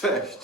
Cześć.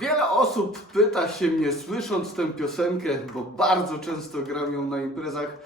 Wiele osób pyta się mnie, słysząc tę piosenkę, bo bardzo często gram ją na imprezach,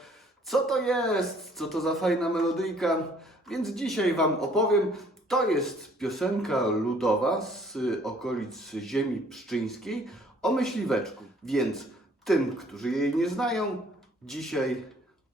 co to jest, co to za fajna melodyjka, więc dzisiaj Wam opowiem. To jest piosenka ludowa z okolic ziemi pszczyńskiej o myśliweczku, więc tym, którzy jej nie znają, dzisiaj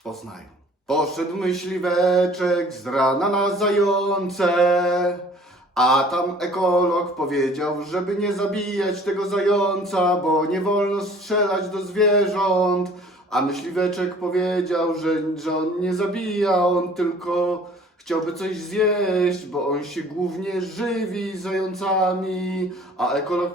poznają. Poszedł myśliweczek z rana na zające, a tam ekolog powiedział, żeby nie zabijać tego zająca, bo nie wolno strzelać do zwierząt. A myśliweczek powiedział, że, że on nie zabija, on tylko chciałby coś zjeść, bo on się głównie żywi zającami. A ekolog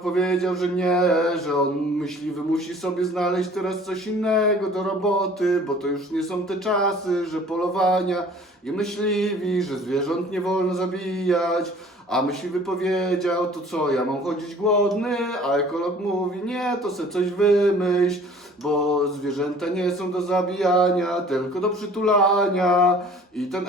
powiedział, że nie, że on myśliwy musi sobie znaleźć teraz coś innego do roboty, bo to już nie są te czasy, że polowania i myśliwi, że zwierząt nie wolno zabijać. A myśliwy powiedział, to co, ja mam chodzić głodny? A ekolog mówi, nie, to se coś wymyśl, bo zwierzęta nie są do zabijania, tylko do przytulania. I ten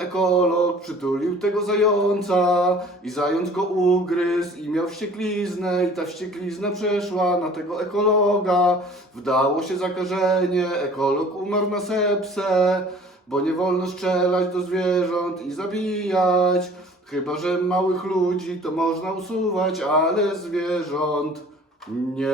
ekolog przytulił tego zająca i zając go ugryzł i miał wściekliznę i ta wścieklizna przeszła na tego ekologa. Wdało się zakażenie, ekolog umarł na sepsę, bo nie wolno strzelać do zwierząt i zabijać. Chyba, że małych ludzi to można usuwać, ale zwierząt nie.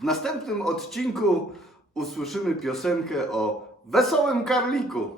W następnym odcinku usłyszymy piosenkę o wesołym karliku.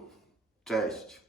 Cześć.